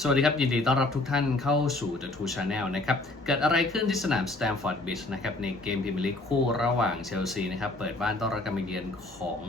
สวัสดีครับ ยินดีต้อนรับทุกท่านเข้าสู่ The Two Channel นะครับ เกิดอะไรขึ้นที่สนาม Stamford Bridge นะครับในเกมพรีเมียร์ลีกคู่ระหว่างเชลซีนะครับ เปิดบ้านต้อนรับการมาเยือนของ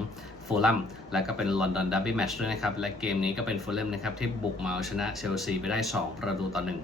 ฟูล a มและก็เป็นลอนดอนดับเบิลแมตช์ด้วยนะครับ และเกมนี้ก็เป็นฟูล a มนะครับ ที่บุกมาเอาชนะเชลซีไปได้ 2 ประตูต่อหนึ่ง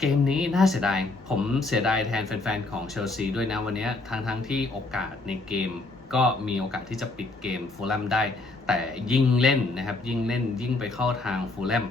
เกมนี้น่าเสียดาย ผมเสียดายแทนแฟนๆของเชลซีด้วยนะวันนี้ทั้งทั้งๆที่โอกาสในเกมก็มีโอกาสที่จะปิดเกมฟูล a มได้ แต่ยิ่งเล่นนะครับยิ่งเล่นยิ่งไปเข้าทางฟูล a ม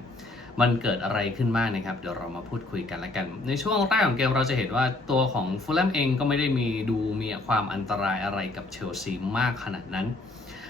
มันเกิดอะไรขึ้นมากนะครับ เดี๋ยวเรามาพูดคุยกันละกัน ในช่วงแรกของเกมเราจะเห็นว่าตัวของฟูลแลมเองก็ไม่ได้มีดูมีความอันตรายอะไรกับเชลซีมากขนาดนั้น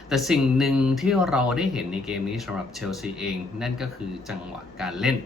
แต่สิ่งหนึ่งที่เราได้เห็นในเกมนี้สำหรับเชลซีเอง นั่นก็คือจังหวะการเล่น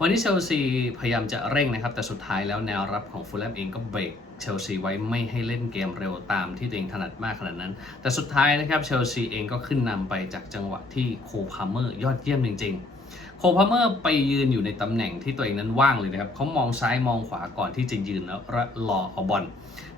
วันนี้เชลซีพยายามจะเร่งนะครับ แต่สุดท้ายแล้วแนวรับของฟูลแลมเองก็เบรกเชลซีไว้ไม่ให้เล่นเกมเร็วตามที่ตัวเองถนัดมากขนาดนั้น แต่สุดท้ายนะครับเชลซีเองก็ขึ้นนำไปจากจังหวะที่โคพาเมอร์ยอดเยี่ยมจริง ๆ โคพาเมอร์ไปยืนอยู่ในตำแหน่งที่ตัวเองนั้นว่างเลยนะครับเขามองซ้ายมองขวาก่อนที่จะยืนแล้วรอเอาบอล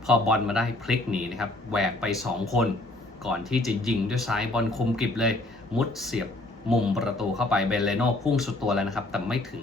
พอบอลมาได้พลิกหนีนะครับแหวกไป 2 คน ก่อนที่จะยิงด้วยซ้ายบอลคมกริบเลย มุดเสียบมุมประตูเข้าไปเบเลโน่พุ่งสุดตัวแล้วนะครับ แต่ไม่ถึง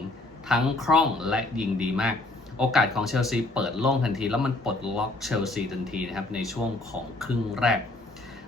ทั้งคล่องและยิงดีมาก โอกาสของเชลซีเปิดโล่งทันที แล้วมันปลดล็อกเชลซีทันทีนะครับในช่วงของครึ่งแรก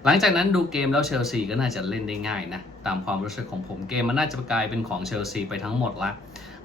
หลังจากนั้นดูเกมแล้วเชลซีก็น่าจะเล่นได้ง่ายนะ ตามความรู้สึกของผมเกมมันน่าจะกลายเป็นของเชลซีไปทั้งหมดละ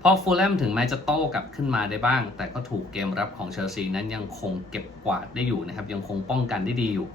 เพราะฟูลแลมถึงแม้จะโต้กลับขึ้นมาได้บ้าง แต่ก็ถูกเกมรับของเชลซีนั้นยังคงเก็บกวาดได้อยู่นะครับยังคงป้องกันได้ดีอยู่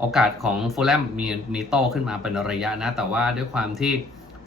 โอกาสของฟูลแลมมีมีโต้ขึ้นมาเป็นระยะนะ แต่ว่าด้วยความที่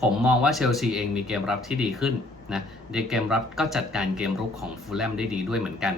ผมมองว่าเชลซีเองมีเกมรับที่ดีขึ้นนะในเกมรับก็จัดการเกมรุกของฟูลแลมได้ดีด้วยเหมือนกัน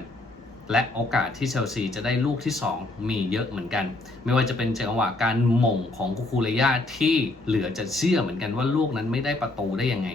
และโอกาสที่เชลซีจะได้ลูกที่ 2 มีเยอะเหมือนกัน ไม่ว่าจะเป็นจังหวะการหม่งของคูคูเรยาที่เหลือจะเชื่อเหมือนกันว่าลูกนั้นไม่ได้ประตูได้ยังไง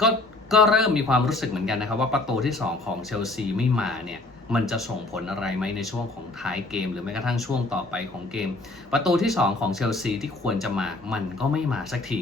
ก็ก็เริ่มมีความรู้สึกเหมือนกันนะครับ ว่าประตูที่ 2 ของเชลซีไม่มาเนี่ยมันจะส่งผลอะไรไหมในช่วงของท้ายเกม หรือแม้กระทั่งช่วงต่อไปของเกม ประตูที่ 2 ของเชลซีที่ควรจะมามันก็ไม่มาสักที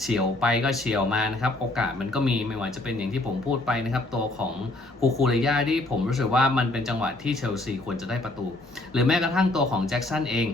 เฉียวไปก็เฉียวมานะครับ โอกาสมันก็มีไม่ว่าจะเป็นอย่างที่ผมพูดไปนะครับ ตัวของคูคูเรยาที่ผมรู้สึกว่ามันเป็นจังหวะที่เชลซีควรจะได้ประตู หรือแม้กระทั่งตัวของแจ็คสันเอง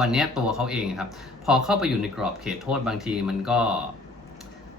วันนี้ตัวเขาเองครับ พอเข้าไปอยู่ในกรอบเขตโทษบางทีมันก็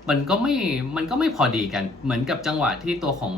มันก็ไม่ มันก็ไม่พอดีกัน เหมือนกับจังหวะที่ตัวของ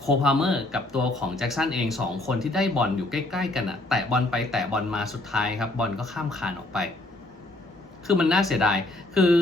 โคพาเมอร์กับตัวของแจ็คสันเอง 2 คนที่ได้บอลอยู่ใกล้ ๆ กันอะแตะบอลไปแตะบอลมาสุดท้ายครับ บอลก็ข้ามคานออกไป คือมันน่าเสียดาย คือ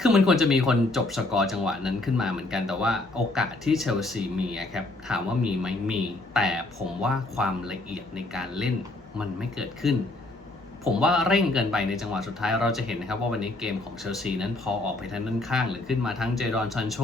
คือมันควรจะมีคนจบสกอร์จังหวะนั้นขึ้นมาเหมือนกัน แต่ว่าโอกาสที่เชลซีมีครับ ถามว่ามีไหมมี แต่ผมว่าความละเอียดในการเล่นมันไม่เกิดขึ้น ผมว่าเร่งเกินไปในจังหวะสุดท้ายเราจะเห็นนะครับว่าวันนี้เกมของเชลซีนั้นพอออกไปทางด้านข้าง หรือขึ้นมาทั้งเจดอนซันโช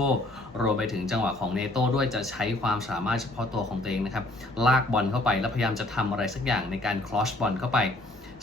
รวมไปถึงจังหวะของเนโต้ด้วยจะใช้ความสามารถเฉพาะตัวของตัวเองนะครับ ลากบอลเข้าไปแล้วพยายามจะทำอะไรสักอย่างในการคลอสบอลเข้าไป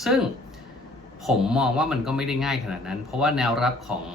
ซึ่ง ผมมองว่ามันก็ไม่ได้ง่ายขนาดนั้น เพราะว่าแนวรับของ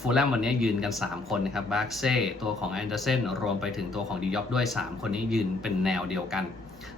ฟูลแลมวันนี้ยืนกัน 3 คนนะครับบาร์เซ่ตัวของแอนเดอร์เซนรวมไปถึงตัวของดิยอปด้วย 3 คนนี้ยืนเป็นแนวเดียวกัน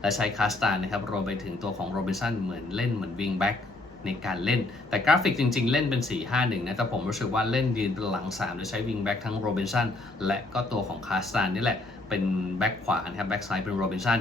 และใช้คาสตานนะครับรวมไปถึงตัวของโรบินสันเหมือนเล่นเหมือนวิงแบ็กในการเล่น แต่กราฟิกจริง ๆ เล่นเป็น 4-5-1 นะ แต่ผมรู้สึกว่าเล่นยืนเป็นหลัง 3 โดยใช้วิงแบ็กทั้งโรบินสันและก็ตัวของคาสตานนี่แหละเป็นแบ็กขวานะครับแบ็กซ้ายเป็นโรบินสัน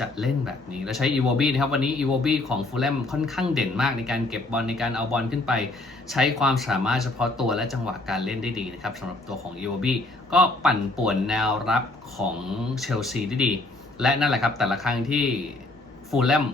จะเล่นแบบนี้ แล้วใช้อีโวบีนะครับ วันนี้อีโวบีของฟูลแลมค่อนข้างเด่นมากในการเก็บบอลในการเอาบอลขึ้นไป ใช้ความสามารถเฉพาะตัวและจังหวะการเล่นได้ดีนะครับสำหรับตัวของอีโวบีก็ปั่นป่วนแนวรับของเชลซีได้ดี และนั่นแหละครับ แต่ละครั้งที่ฟูลแลม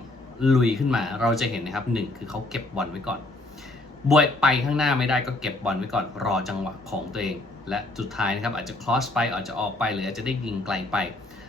ลุยขึ้นมาเราจะเห็นนะครับหนึ่งคือเขาเก็บบอลไว้ก่อนบวยไปข้างหน้าไม่ได้ก็เก็บบอลไว้ก่อนรอจังหวะของตัวเอง และสุดท้ายนะครับอาจจะคลอสไปอาจจะออกไปหรืออาจจะได้ยิงไกลไป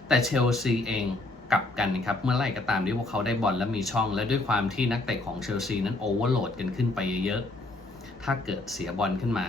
แต่เชลซีเอง กลับกันนะครับเมื่อไหร่ก็ตามที่พวกเขาได้บอลและมีช่อง และด้วยความที่นักเตะของเชลซีนั้นโอเวอร์โหลดกันขึ้นไปเยอะๆ ถ้าเกิดเสียบอลขึ้นมา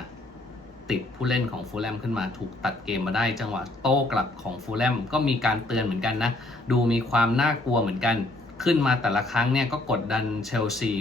ติดผู้เล่นของฟูลแลมขึ้นมาถูกตัดเกมมาได้จังหวะโต้กลับของฟูลแลมก็มีการเตือนเหมือนกันนะ ดูมีความน่ากลัวเหมือนกันขึ้นมาแต่ละครั้งเนี่ยก็กดดันเชลซี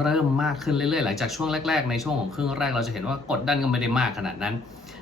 เริ่มมากขึ้นเรื่อยๆ หลังจากช่วงแรก ๆ ในช่วงของครึ่งแรกเราจะเห็นว่ากดดันก็ไม่ได้มากขนาดนั้น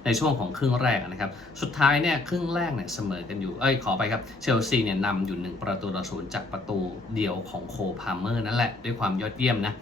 ในช่วงของครึ่งแรกนะครับ สุดท้ายเนี่ยครึ่งแรกเนี่ยเสมอกันอยู่ เอ้ยขอไปครับ เชลซีเนี่ยนำอยู่ 1 ประตูต่อศูนย์จากประตูเดียวของโคพาเมอร์นั่นแหละด้วยความยอดเยี่ยมนะ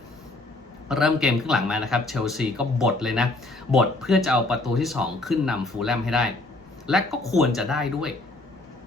เริ่มเกมครึ่งหลังมานะครับเชลซีก็บดเลยนะ บดเพื่อจะเอาประตูที่ 2 ขึ้นนำฟูลแลมให้ได้ และก็ควรจะได้ด้วย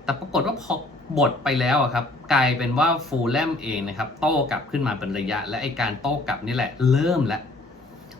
แต่ปรากฏว่าพอบดไปแล้วอะครับกลายเป็นว่าฟูลแลมเองนะครับโต้กลับขึ้นมาเป็นระยะ และไอการโต้กลับนี่แหละเริ่มแล้ว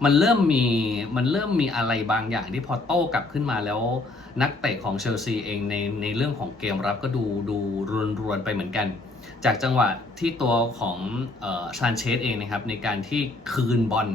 มันเริ่มมีมันเริ่มมีอะไรบางอย่างที่พอโต้กลับขึ้นมาแล้ว นักเตะของเชลซีเองในในเรื่องของเกมรับก็ดูดูรวนๆไปเหมือนกัน จากจังหวะที่ตัวของชานเชสเองนะครับในการที่คืนบอล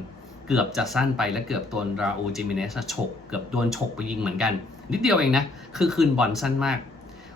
เกือบจะสั้นไปและเกือบโดนราอูจิมิเนสฉกเกือบโดนฉกไปยิงเหมือนกัน นิดเดียวเองนะคือคืนบอลสั้นมาก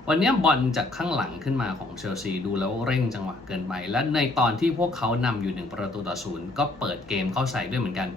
วันนี้บอลจากข้างหลังขึ้นมาของเชลซีดูแล้วเร่งจังหวะเกินไป และในตอนที่พวกเขานำอยู่หนึ่งประตูต่อศูนย์ก็เปิดเกมเข้าใส่ด้วยเหมือนกัน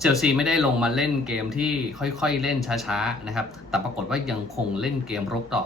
เชลซีไม่ได้ลงมาเล่นเกมที่ค่อยๆเล่นช้าๆนะครับ แต่ปรากฏว่ายังคงเล่นเกมรุกต่อ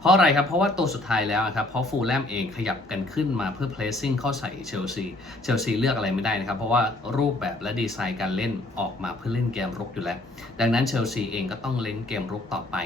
เพราะอะไรครับ เพราะว่าตัวสุดท้ายแล้วนะครับ เพราะฟูลแลมเองขยับกันขึ้นมาเพื่อ placing เข้าใส่เชลซี เชลซีเลือกอะไรไม่ได้นะครับ เพราะว่ารูปแบบและดีไซน์การเล่นออกมาเพื่อเล่นเกมรุกอยู่แล้ว ดังนั้นเชลซีเองก็ต้องเล่นเกมรุกต่อไป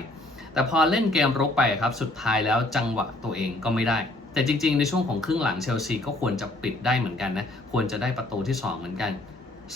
แต่พอเล่นเกมรุกไปครับ สุดท้ายแล้วจังหวะตัวเองก็ไม่ได้แต่จริงๆ ในช่วงของครึ่งหลังเชลซีก็ควรจะปิดได้เหมือนกันนะ ควรจะได้ประตูที่ 2 เหมือนกัน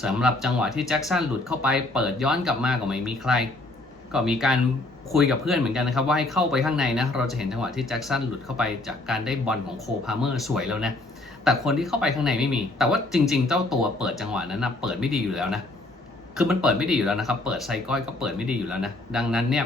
สำหรับจังหวะที่แจ็คสันหลุดเข้าไปเปิดย้อนกลับมาก็ไม่มีใคร ก็มีการคุยกับเพื่อนเหมือนกันนะครับว่าให้เข้าไปข้างในนะเราจะเห็นจังหวะที่แจ็คสันหลุดเข้าไปจากการได้บอลของโคพาเมอร์สวยแล้วนะแต่คนที่เข้าไปข้างในไม่มี แต่ว่าจริง ๆ เจ้าตัวเปิดจังหวะนั้นนะเปิดไม่ดีอยู่แล้วนะคือมันเปิดไม่ดีอยู่แล้วนะครับ เปิดไซก้อยก็เปิดไม่ดีอยู่แล้วนะดังนั้นเนี่ย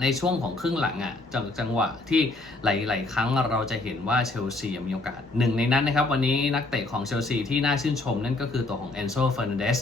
ในช่วงของครึ่งหลังอะจังจังหวะที่หลาย ๆ ครั้งเราจะเห็นว่าเชลซีมีโอกาสหนึ่งในนั้นนะครับ วันนี้นักเตะของเชลซีที่น่าชื่นชมนั่นก็คือตัวของเอนโซเฟอร์นันเดส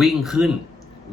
วิ่งขึ้น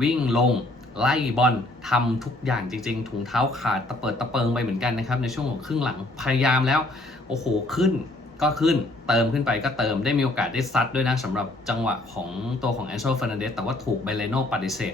วิ่งลง ไล่บอลทำทุกอย่างจริง ๆ ถุงเท้าขาดตะเปิดตะเปิงไปเหมือนกันนะครับ ในช่วงของครึ่งหลังพยายามแล้ว โอ้โหขึ้นก็ขึ้นเติมขึ้นไปก็เติมได้มีโอกาสได้ซัดด้วยนะสำหรับจังหวะของตัวของแอนโซเฟอร์นันเดสแต่ว่าถูกเบเลโนปฏิเสธ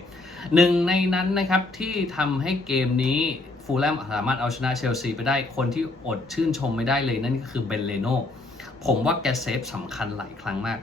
หนึ่งในนั้นนะครับที่ทำให้เกมนี้ฟูลแลมสามารถเอาชนะเชลซีไปได้คนที่อดชื่นชมไม่ได้เลยนั่นก็คือเบนเลโนผมว่าแกเซฟสำคัญหลายครั้งมาก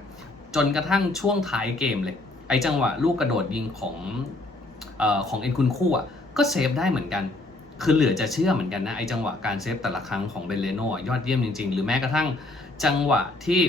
จนกระทั่งช่วงท้ายเกมเลย ไอจังหวะลูกกระโดดยิงของเออของเอ็นคุนคู่อะก็เซฟได้เหมือนกัน คือเหลือจะเชื่อเหมือนกันนะไอจังหวะการเซฟแต่ละครั้งของเบนเลโนยอดเยี่ยมจริงๆ หรือแม้กระทั่งจังหวะที่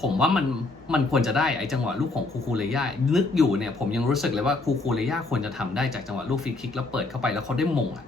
ผมว่ามันมันควรจะได้ไอ้จังหวะลูกของคูคูเลย่านึกอยู่เนี่ยผมยังรู้สึกเลยว่าคูคูเลย่าควรจะทำได้จากจังหวะลูกฟรีคิกแล้วเปิดเข้าไปแล้วเขาได้มงอะ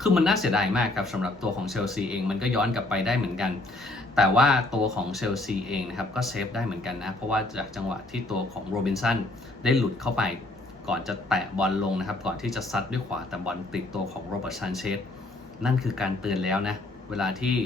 คือมันน่าเสียดายมากครับสำหรับตัวของเชลซีเองมันก็ย้อนกลับไปได้เหมือนกัน แต่ว่าตัวของเชลซีเองนะครับก็เซฟได้เหมือนกันนะ เพราะว่าจากจังหวะที่ตัวของโรบินสันได้หลุดเข้าไป ก่อนจะแตะบอลลงนะครับ ก่อนที่จะซัดด้วยขวาแต่บอลติดตัวของโรเบิร์ตชันเชสนั่นคือการเตือนแล้วนะ เวลาที่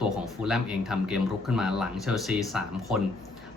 ตัวของฟูลแลมเองทำเกมรุกขึ้นมาหลังเชลซี 3 คน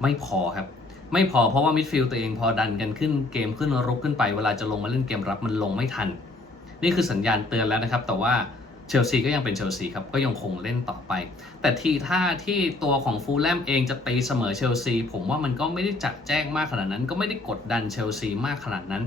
ไม่พอครับ ไม่พอเพราะว่ามิดฟิลด์ตัวเองพอดันกันขึ้นเกมขึ้นรุกขึ้นไปเวลาจะลงมาเล่นเกมรับมันลงไม่ทัน นี่คือสัญญาณเตือนแล้วนะครับ แต่ว่าเชลซีก็ยังเป็นเชลซีครับ ก็ยังคงเล่นต่อไป แต่ทีท่าที่ตัวของฟูลแลมเองจะตีเสมอเชลซี ผมว่ามันก็ไม่ได้จัดแจ้งมากขนาดนั้น ก็ไม่ได้กดดันเชลซีมากขนาดนั้น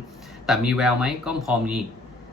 แต่มีแววไหมก็พอมี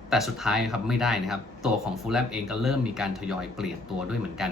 แต่สุดท้ายครับไม่ได้นะครับ ตัวของฟูลแลมเองก็เริ่มมีการทยอยเปลี่ยนตัวด้วยเหมือนกัน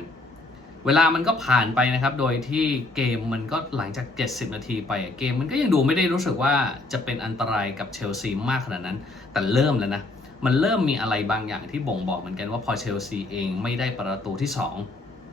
เวลามันก็ผ่านไปนะครับ โดยที่เกมมันก็หลังจาก 70 นาทีไป เกมมันก็ยังดูไม่ได้รู้สึกว่าจะเป็นอันตรายกับเชลซีมากขนาดนั้น แต่เริ่มแล้วนะ มันเริ่มมีอะไรบางอย่างที่บ่งบอกเหมือนกันว่าพอเชลซีเองไม่ได้ประตูที่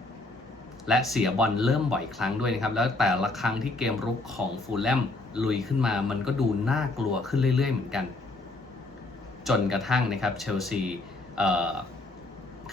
2 และเสียบอลเริ่มบ่อยครั้งด้วยนะครับ แล้วแต่ละครั้งที่เกมรุกของฟูลแลมลุยขึ้นมา มันก็ดูน่ากลัวขึ้นเรื่อย ๆ เหมือนกัน จนกระทั่งนะครับเชลซี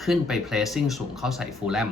ขึ้นไป placing สูงเข้าใส่ฟูลแลม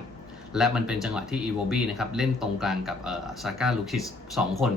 และมันเป็นจังหวะที่อีโวบี้นะครับเล่นตรงกลางกับเอ่อซาก้าลูคิสสองคน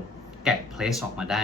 แกะเพลสออกมาได้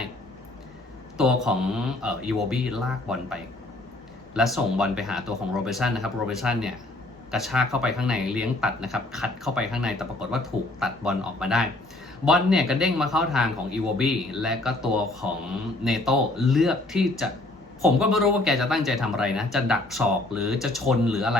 ตัวของเอ่ออีโวบี้ลากบอลไป และส่งบอลไปหาตัวของโรเบสันนะครับโรเบสันเนี่ยกระชากเข้าไปข้างในเลี้ยงตัดนะครับขัดเข้าไปข้างในแต่ปรากฏว่าถูกตัดบอลออกมาได้ บอลเนี่ยกระเด้งมาเข้าทางของอีโวบี้และก็ตัวของเนโตเลือกที่จะผมก็ไม่รู้ว่าแกจะตั้งใจทำอะไรนะ จะดักศอกหรือจะชนหรืออะไร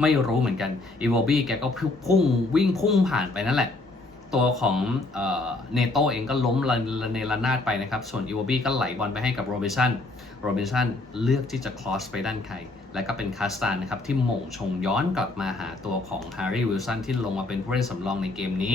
ไม่รู้เหมือนกันอีโวบี้แกก็พุ่งวิ่งพุ่งผ่านไปนั่นแหละ ตัวของเนโตเองก็ล้มระเนระนาดไปนะครับ ส่วนอีโวบี้ก็ไหลบอลไปให้กับโรบินสันโรบินสันเลือกที่จะคลอสไปด้านใครและก็เป็นคาสตานนะครับ ที่หม่งชงย้อนกลับมาหาตัวของแฮร์รี่วิลสันที่ลงมาเป็นผู้เล่นสำรองในเกมนี้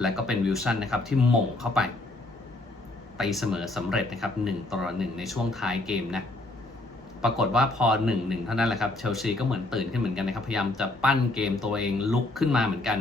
และก็เป็นวิลสันนะครับที่หม่งเข้าไปตีเสมอสำเร็จนะครับ1ต่อ1ในช่วงท้ายเกมนะ ปรากฏว่าพอ1นหนึ่งเท่านั้นแหละครับเชลซีก็เหมือนตื่นขึ้นเหมือนกันนะครับ พยายามจะปั้นเกมตัวเองลุกขึ้นมาเหมือนกัน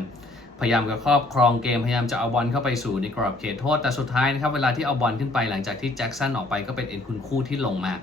พยายามจะครอบครองเกมพยายามจะเอาบอลเข้าไปสู่ในกรอบเขตโทษ แต่สุดท้ายนะครับเวลาที่เอาบอลขึ้นไปหลังจากที่แจ็คสันออกไปก็เป็นเอ็นคุณคู่ที่ลงมา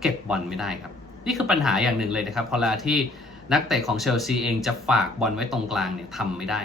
เก็บบอลไม่ได้ครับ นี่คือปัญหาอย่างหนึ่งเลยนะครับพอเวลาที่นักเตะของเชลซีเองจะฝากบอลไว้ตรงกลางเนี่ยทำไม่ได้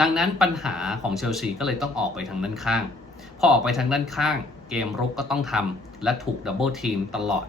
ดังนั้นปัญหาของเชลซีก็เลยต้องออกไปทางด้านข้าง พอออกไปทางด้านข้าง เกมรุกก็ต้องทำและถูกดับเบิลทีมตลอด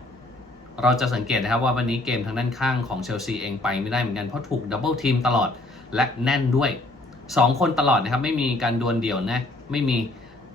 เราจะสังเกตนะครับว่าวันนี้เกมทางด้านข้างของเชลซีเองไปไม่ได้เหมือนกันเพราะถูกดับเบิลทีมตลอดและแน่นด้วย 2 คนตลอดนะครับ ไม่มีการดวลเดี่ยวนะไม่มี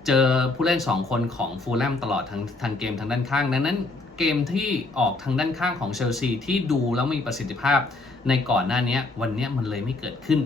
เจอผู้เล่น 2 คนของฟูลแลมตลอดทางทางเกมทางด้านข้างดังนั้นเกมที่ออกทางด้านข้างของเชลซีที่ดูแล้วมีประสิทธิภาพในก่อนหน้านี้วันนี้มันเลยไม่เกิดขึ้น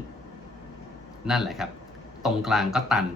นั่นแหละครับ ตรงกลางก็ตัน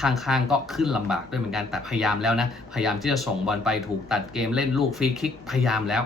ข้างๆ ก็ขึ้นลำบากด้วยเหมือนกันแต่พยายามแล้วนะ พยายามที่จะส่งบอลไปถูกตัดเกมเล่นลูกฟรีคิกพยายามแล้ว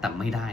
แต่ไม่ได้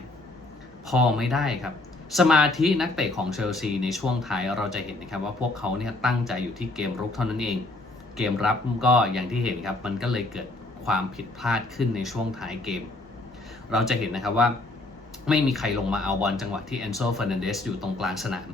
พอไม่ได้ครับ สมาธินักเตะของเชลซีในช่วงท้ายเราจะเห็นนะครับว่าพวกเขาเนี่ยตั้งใจอยู่ที่เกมรุกเท่านั้นเอง เกมรับก็อย่างที่เห็นครับ มันก็เลยเกิดความผิดพลาดขึ้นในช่วงท้ายเกม เราจะเห็นนะครับว่าไม่มีใครลงมาเอาบอลจังหวะที่เอนโซเฟอร์นันเดสอยู่ตรงกลางสนาม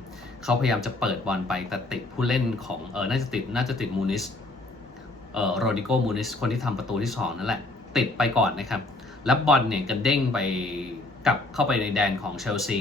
เขาพยายามจะเปิดบอลไปแต่ติดผู้เล่นของเออน่าจะติดน่าจะติดมูนิสเออโรดิโกมูนิสคนที่ทำประตูที่2นั่นแหละ ติดไปก่อนนะครับ แล้วบอลเนี่ยกระเด้งไปกลับเข้าไปในแดนของเชลซี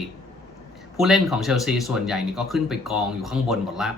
ผู้เล่นของเชลซีส่วนใหญ่นี่ก็ขึ้นไปกองอยู่ข้างบนหมดละ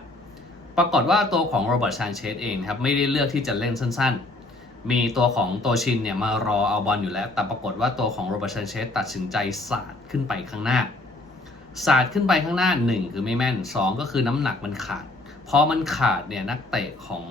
ปรากฏว่าตัวของโรเบิร์ตซานเชสเองครับไม่ได้เลือกที่จะเล่นสั้นๆ มีตัวของโตชินเนี่ยมารอเอาบอลอยู่แล้ว แต่ปรากฏว่าตัวของโรเบิร์ตซานเชสตัดสินใจสาดขึ้นไปข้างหน้า สาดขึ้นไปข้างหน้า1คือไม่แม่น2ก็คือน้ำหนักมันขาดพอมันขาดเนี่ยนักเตะของ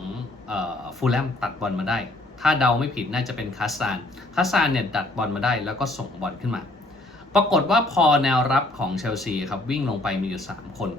ฟูลแลมตัดบอลมาได้ ถ้าเดาไม่ผิดน่าจะเป็นคาสซานคาสซานเนี่ยดัดบอลมาได้แล้วก็ส่งบอลขึ้นมา ปรากฏว่าพอแนวรับของเชลซีครับวิ่งลงไปมีอยู่ 3 คน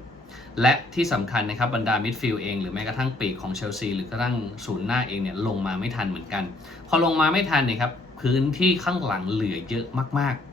และที่สำคัญนะครับบรรดามิดฟิลด์เองหรือแม้กระทั่งปีกของเชลซีหรือกระทั่งศูนย์หน้าเองเนี่ยลงมาไม่ทันเหมือนกัน พอลงมาไม่ทันเนี่ยครับพื้นที่ข้างหลังเหลือเยอะมากๆ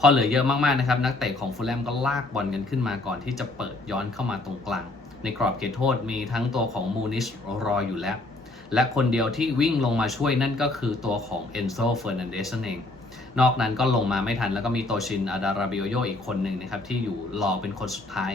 พอเหลือเยอะมากๆนะครับนักเตะของฟูลแลมก็ลากบอลกันขึ้นมาก่อนที่จะเปิดย้อนเข้ามาตรงกลาง ในกรอบเขตโทษมีทั้งตัวของมูนิชรออยู่แล้ว และคนเดียวที่วิ่งลงมาช่วยนั่นก็คือตัวของเอนโซเฟอร์นันเดสนั่นเองนอกนั้นก็ลงมาไม่ทันแล้วก็มีโตชินอาดาราบิโอโยอีกคนหนึ่งนะครับที่อยู่รอเป็นคนสุดท้าย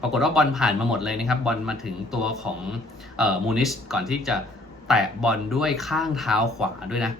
ปรากฏว่าบอลผ่านมาหมดเลยนะครับบอลมาถึงตัวของออมูนิสก่อนที่จะแตะบอลด้วยข้างเท้าขวาด้วยนะ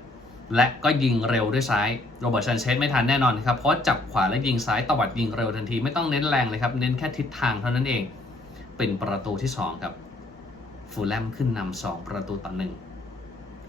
และก็ยิงเร็วด้วยซ้ายโรเบิร์ตชันเชสไม่ทันแน่นอนครับเพราะจับขวาและยิงซ้ายตวัดยิงเร็วทันทีไม่ต้องเน้นแรงเลยครับ เน้นแค่ทิศทางเท่านั้นเอง เป็นประตูที่ 2 ครับ ฟูลแลมขึ้นนำ2ประตูต่อหนึ่ง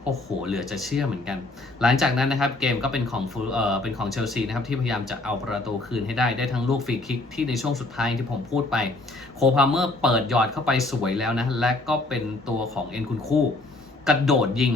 โอ้โห เหลือจะเชื่อเหมือนกัน หลังจากนั้นนะครับ เกมก็เป็นของฟูเอ่อเป็นของเชลซีนะครับ ที่พยายามจะเอาประตูคืนให้ได้ ได้ทั้งลูกฟรีคิกที่ในช่วงสุดท้ายที่ผมพูดไป โคพาเมอร์เปิดยอดเข้าไปสวยแล้วนะ และก็เป็นตัวของเอ็นคุณคู่ กระโดดยิง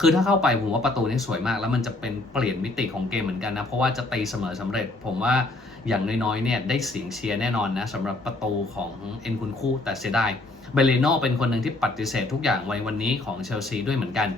คือถ้าเข้าไปผมว่าประตูนี้สวยมาก แล้วมันจะเป็นเปลี่ยนมิติของเกมเหมือนกันนะ เพราะว่าจะตีเสมอสำเร็จ ผมว่าอย่างน้อยๆเนี่ยได้เสียงเชียร์แน่นอนนะสำหรับประตูของเอ็นคุณคู่แต่เสียดายเบเลโนเป็นคนหนึ่งที่ปฏิเสธทุกอย่างไว้วันนี้ของเชลซีด้วยเหมือนกัน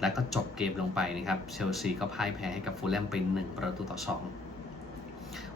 และก็จบเกมลงไปนะครับเชลซีก็พ่ายแพ้ให้กับฟูลแลมเป็น1ประตูต่อ 2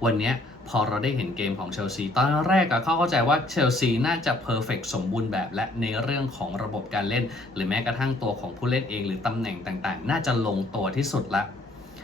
วันนี้พอเราได้เห็นเกมของเชลซีตอนแรกอะเขาเข้าใจว่าเชลซีน่าจะเพอร์เฟกสมบูรณ์แบบและในเรื่องของระบบการเล่น หรือแม้กระทั่งตัวของผู้เล่นเองหรือตำแหน่งต่างๆ น่าจะลงตัวที่สุดละ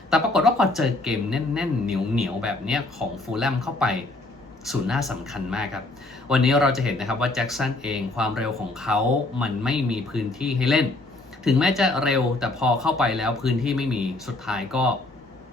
แต่ปรากฏว่าพอเจอเกมแน่นๆเหนียวๆแบบนี้ของฟูลแลมเข้าไปศูนย์หน้าสำคัญมากครับ วันนี้เราจะเห็นนะครับว่าแจ็คสันเองความเร็วของเขามันไม่มีพื้นที่ให้เล่น ถึงแม้จะเร็วแต่พอเข้าไปแล้วพื้นที่ไม่มีสุดท้ายก็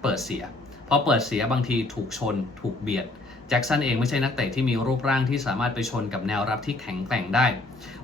เปิดเสีย พอเปิดเสียบางทีถูกชน ถูกเบียดแจ็คสันเองไม่ใช่นักเตะที่มีรูปร่างที่สามารถไปชนกับแนวรับที่แข็งแกร่งได้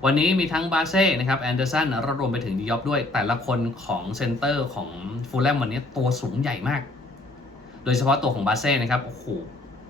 วันนี้มีทั้งบาเซ่นะครับแอนเดอร์สันและรวมไปถึงดิยอปด้วย แต่ละคนของเซนเตอร์ของฟูลแลมวันนี้ตัวสูงใหญ่มาก โดยเฉพาะตัวของบาเซ่นะครับโอ้โห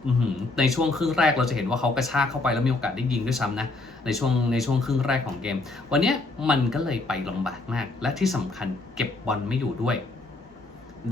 อื้อหือในช่วงครึ่งแรกเราจะเห็นว่าเขากระชากเข้าไปแล้วมีโอกาสได้ยิงด้วยซ้ำนะในช่วงในช่วงครึ่งแรกของเกม วันนี้มันก็เลยไปลำบากมาก และที่สำคัญเก็บบอลไม่อยู่ด้วย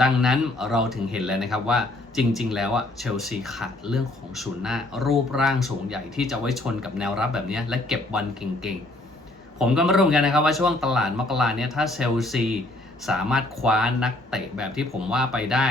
ดังนั้นเราถึงเห็นเลยนะครับว่าจริง ๆ แล้วอะเชลซีขาดเรื่องของศูนย์หน้า รูปร่างสูงใหญ่ที่จะไว้ชนกับแนวรับแบบนี้และเก็บบอลเก่งๆ ผมก็ไม่รู้เหมือนกันนะครับว่าช่วงตลาดมกราเนี่ยถ้าเชลซีสามารถคว้านักเตะแบบที่ผมว่าไปได้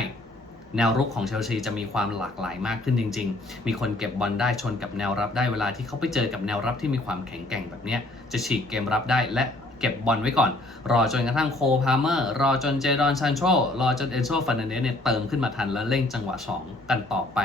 แนวรุกของเชลซีจะมีความหลากหลายมากขึ้นจริง ๆ มีคนเก็บบอลได้ชนกับแนวรับได้เวลาที่เขาไปเจอกับแนวรับที่มีความแข็งแกร่งแบบนี้จะฉีกเกมรับได้และ เก็บบอลไว้ก่อน รอจนกระทั่งโคพาเมอร์ รอจนเจดอนซานโชรอจนเอนโซฟันเนเนสเนี่ยเติมขึ้นมาทันแล้วเร่งจังหวะ 2 กันต่อไป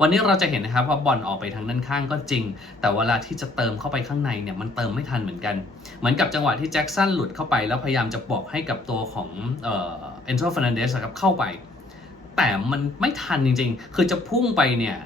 วันนี้เราจะเห็นนะครับว่าบอลออกไปทางด้านข้างก็จริง แต่เวลาที่จะเติมเข้าไปข้างในเนี่ยมันเติมไม่ทันเหมือนกัน เหมือนกับจังหวะที่แจ็คสันหลุดเข้าไป แล้วพยายามจะบอกให้กับตัวของเอ่อเอนโซฟันเนเดสครับเข้าไป แต่มันไม่ทันจริง ๆ คือจะพุ่งไปเนี่ย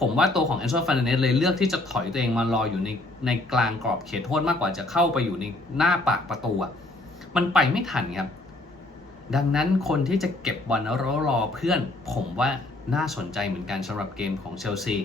ผมว่าตัวของเอนโซฟันเนสเลยเลือกที่จะถอยตัวเองมารออยู่ในในกลางกรอบเขตโทษมากกว่าจะเข้าไปอยู่ในหน้าปากประตูอะมันไปไม่ทันครับดังนั้นคนที่จะเก็บบอลแล้วรอเพื่อน ผมว่าน่าสนใจเหมือนกันสำหรับเกมของเชลซี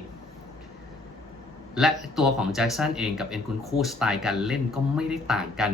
และตัวของแจ็คสันเองกับเอ็นคุนคู่สไตล์การเล่นก็ไม่ได้ต่างกัน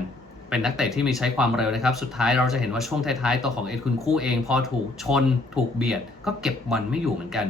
เป็นนักเตะที่มีใช้ความเร็วนะครับ สุดท้ายเราจะเห็นว่าช่วงท้ายๆ ตัวของเอ็นคุนคู่เองพอถูกชน ถูกเบียด ก็เก็บบอลไม่อยู่เหมือนกัน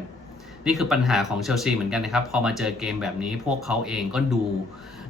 นี่คือปัญหาของเชลซีเหมือนกันนะครับ พอมาเจอเกมแบบนี้พวกเขาเองก็ดู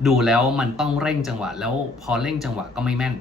ดูแล้วมันต้องเร่งจังหวะ แล้วพอเร่งจังหวะก็ไม่แม่น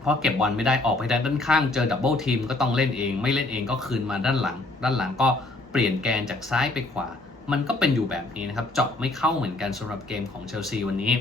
เพราะเก็บบอลไม่ได้ออกไปด้านข้างเจอดับเบิลทีมก็ต้องเล่นเอง ไม่เล่นเองก็คืนมาด้านหลัง ด้านหลังก็เปลี่ยนแกนจากซ้ายไปขวา มันก็เป็นอยู่แบบนี้นะครับเจาะไม่เข้าเหมือนกันสำหรับเกมของเชลซีวันนี้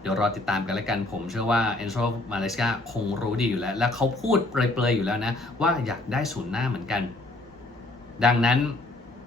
เดี๋ยวรอติดตามกันแล้วกันผมเชื่อว่าเอนโซมาเลสกาคงรู้ดีอยู่แล้ว และเขาพูดเปรยๆอยู่แล้วนะ ว่าอยากได้ศูนย์หน้าเหมือนกัน ดังนั้น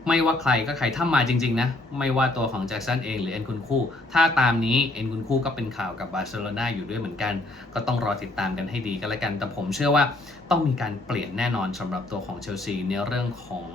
ไม่ว่าใครก็ใครถ้ามาจริง ๆ นะ ไม่ว่าตัวของแจ็คสันเองหรือเอ็นคุนคู่ ถ้าตามนี้เอ็นคุนคู่ก็เป็นข่าวกับบาร์เซโลนาอยู่ด้วยเหมือนกัน ก็ต้องรอติดตามกันให้ดีกันแล้วกัน แต่ผมเชื่อว่าต้องมีการเปลี่ยนแน่นอนสำหรับตัวของเชลซีในเรื่องของ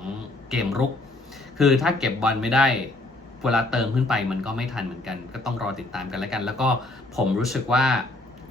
เกมรุก คือถ้าเก็บบอลไม่ได้เวลาเติมขึ้นไปมันก็ไม่ทันเหมือนกัน ก็ต้องรอติดตามกันแล้วกัน แล้วก็ผมรู้สึกว่า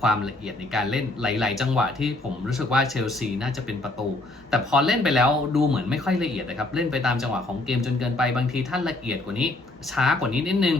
ความละเอียดในการเล่นหลาย ๆ จังหวะที่ผมรู้สึกว่าเชลซีน่าจะเป็นประตู แต่พอเล่นไปแล้วดูเหมือนไม่ค่อยละเอียดนะครับ เล่นไปตามจังหวะของเกมจนเกินไปบางทีถ้าละเอียดกว่านี้ ช้ากว่านี้นิดนึง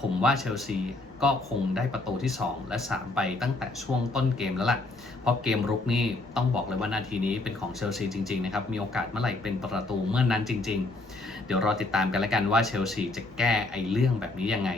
ผมว่าเชลซีก็คงได้ประตูที่ 2 และ 3 ไปตั้งแต่ช่วงต้นเกมแล้วล่ะ เพราะเกมรุกนี่ต้องบอกเลยว่านาทีนี้เป็นของเชลซีจริง ๆ นะครับ มีโอกาสเมื่อไหร่เป็นประตูเมื่อนนั้นจริง ๆ เดี๋ยวรอติดตามกันแล้วกันว่าเชลซีจะแก้ไอ้เรื่องแบบนี้ยังไง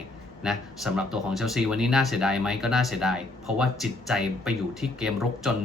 นะสำหรับตัวของเชลซีวันนี้น่าเสียดายไหมก็น่าเสียดาย เพราะว่าจิตใจไปอยู่ที่เกมรุกจน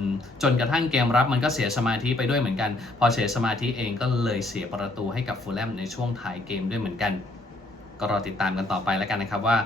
จนกระทั่งเกมรับมันก็เสียสมาธิไปด้วยเหมือนกัน พอเสียสมาธิเองก็เลยเสียประตูให้กับฟูลแลมในช่วงท้ายเกมด้วยเหมือนกัน ก็รอติดตามกันต่อไปแล้วกันนะครับว่า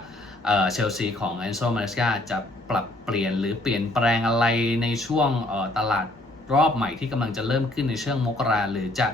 เชลซีของแอนโซมาเลสกาจะปรับเปลี่ยนหรือเปลี่ยนแปลงอะไรในช่วงตลาดรอบใหม่ที่กำลังจะเริ่มขึ้นในช่วงมกราหรือจะ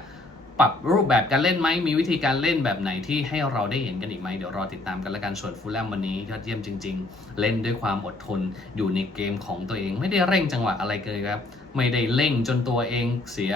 ปรับรูปแบบการเล่นไหมมีวิธีการเล่นแบบไหนที่ให้เราได้เห็นกันอีกไหมเดี๋ยวรอติดตามกันล้วกันส่วนฟูลแลมวันนี้ยอดเยี่ยมจริง ๆ เล่นด้วยความอดทนอยู่ในเกมของตัวเองไม่ได้เร่งจังหวะอะไรเลยครับไม่ได้เร่งจนตัวเองเสีย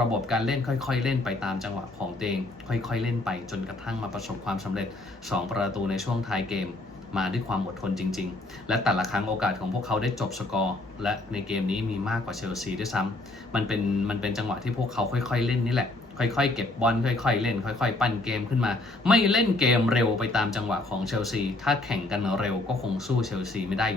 ระบบการเล่นค่อยๆ เล่นไปตามจังหวะของตัวเองค่อยๆ เล่นไปจนกระทั่งมาประสบความสำเร็จ 2 ประตูในช่วงท้ายเกมมาด้วยความอดทนจริง ๆ และแต่ละครั้งโอกาสของพวกเขาได้จบสกอร์ และในเกมนี้มีมากกว่าเชลซีด้วยซ้ำมันเป็นมันเป็นจังหวะที่พวกเขาค่อย ๆ เล่นนี่แหละ ค่อยๆ เก็บบอลค่อยๆ เล่น ค่อย ๆ ปั้นเกมขึ้นมา ไม่เล่นเกมเร็วไปตามจังหวะของเชลซีถ้าแข่งกันเร็วก็คงสู้เชลซีไม่ได้อ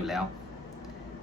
ยู่แล้ว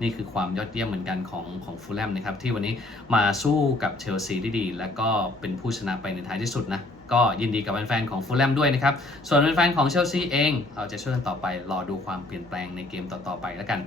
นี่คือความยอดเยี่ยมเหมือนกันของของฟูลแลมนะครับที่วันนี้มาสู้กับเชลซีได้ดี และก็เป็นผู้ชนะไปในท้ายที่สุดนะก็ยินดีกับแฟนๆของฟูลแลมด้วยนะครับ ส่วนแฟนๆของเชลซีเอง เราจะช่วยกันต่อไปรอดูความเปลี่ยนแปลงในเกมต่อๆไปแล้วกัน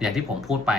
อย่างที่ผมพูดไป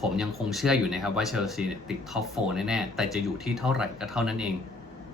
ผมยังคงเชื่ออยู่นะครับว่าเชลซีติดท็อปโฟแน่ๆแต่จะอยู่ที่เท่าไหร่ก็เท่านั้นเอง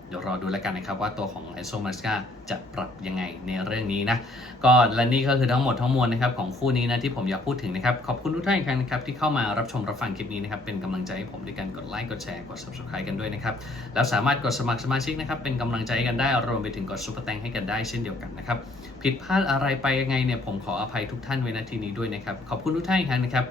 เดี๋ยวรอดูแล้วกันนะครับว่าตัวของไอโซมาสกาจะปรับยังไงในเรื่องนี้นะ ก็และนี่ก็คือทั้งหมดทั้งมวลนะครับของคู่นี้นะที่ผมอยากพูดถึงนะครับ ขอบคุณทุกท่านอีกครั้งนะครับที่เข้ามารับชมรับฟังคลิปนี้นะครับ เป็นกำลังใจให้ผมด้วยการกดไลค์กดแชร์กด subscribe กันด้วยนะครับ แล้วสามารถกดสมัครสมาชิกนะครับเป็นกำลังใจกันได้รวมไปถึงกดซุปเปอร์แตงให้กันได้เช่นเดียวกันนะครับผิดพลาดอะไรไปยังไงเนี่ยผมขออภัยทุกท่านไว้ณที่นี้ด้วยนะครับขอบคุณทุกท่านอีกครั้งนะครับ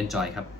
enjoy ครับ